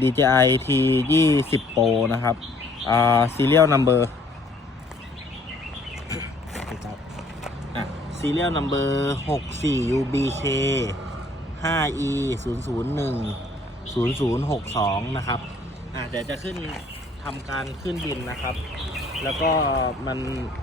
DJI T 20 Pro นะครับ อ่า serial number อะ serial number 64 UBK 5E 001 0062 นะครับ อะเดี๋ยวจะขึ้นทำการขึ้นบินนะครับ แล้วก็มัน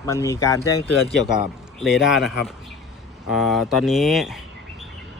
มันมีการแจ้งเตือนเกี่ยวกับเรดาร์นะครับอ่าตอนนี้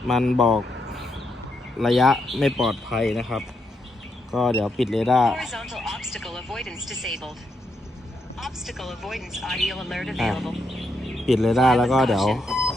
มันบอกระยะไม่ปลอดภัยนะครับ ก็เดี๋ยวปิดเรดาร์ Horizontal obstacle avoidance disabled. Obstacle avoidance audio alert อะ available. ปิดเรดาร์แล้วก็เดี๋ยว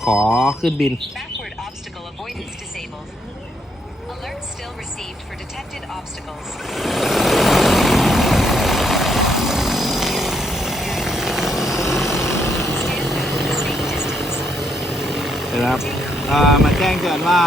ขอขึ้นบิน Backward obstacle avoidance disabled. Alert still received for detected obstacles. Stand back a safe distance. เห็นะครับอ่ามาแจ้งเตือนว่า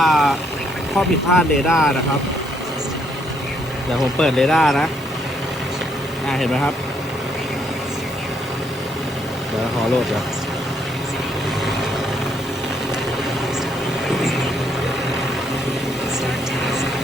ข้อผิดพลาดเรดาร์นะครับ เดี๋ยวผมเปิดเรดาร์นะอ่าเห็นไหมครับ เดี๋ยวขอโหลดเดี๋ยว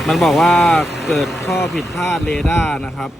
มันบอกว่าเกิดข้อผิดพลาดเรดาร์นะครับ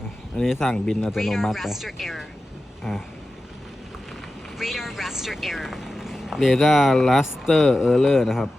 อะอันนี้สั่งบินอัตโน Radar มัติไป raster error. อ่า Radar raster error. เรดาร์ลัสเตอร์เออร์เลอร์นะครับ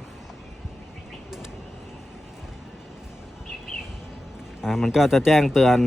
อ่ามันก็จะแจ้งเตือน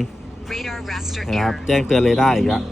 Radar raster นะครับ error. แจ้งเตือนเรดาร์อีกแล้ว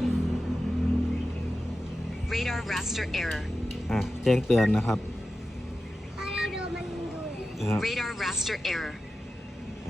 Radar raster error. อ่าแจ้งเตือนนะครับถ้าเราดูมันดูนะครับ Radar raster error.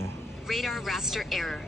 Yeah. Radar raster error.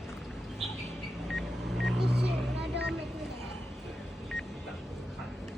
มีเขียนเราดูมันดูแล้ว Radar raster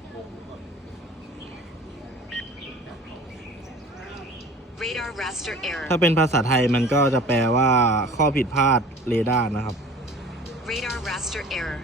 error. ถ้าเป็นภาษาไทยมันก็จะแปลว่าข้อผิดพลาดเรดาร์นะครับ Radar raster error.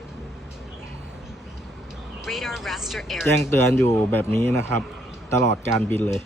Radar raster แจ้ง error. เตือนอยู่แบบนี้นะครับ ตลอดการบินเลย